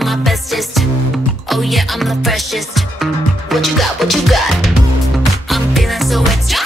my bestest. Oh yeah, I'm the freshest. What you got? What you got? I'm feeling so extra,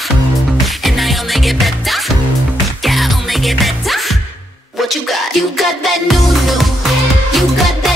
and I only get better. Yeah, I only get better. What you got? You got that new new. You got that.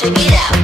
check it out.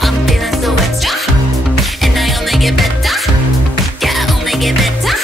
I'm feeling so extra, and I only get better. Yeah, I only get better.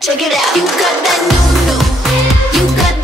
Check it out. You got that new, new. You got.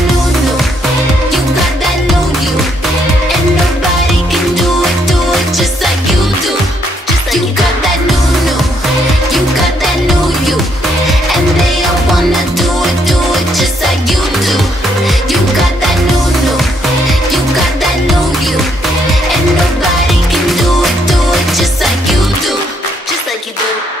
Thank you.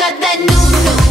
got that new new.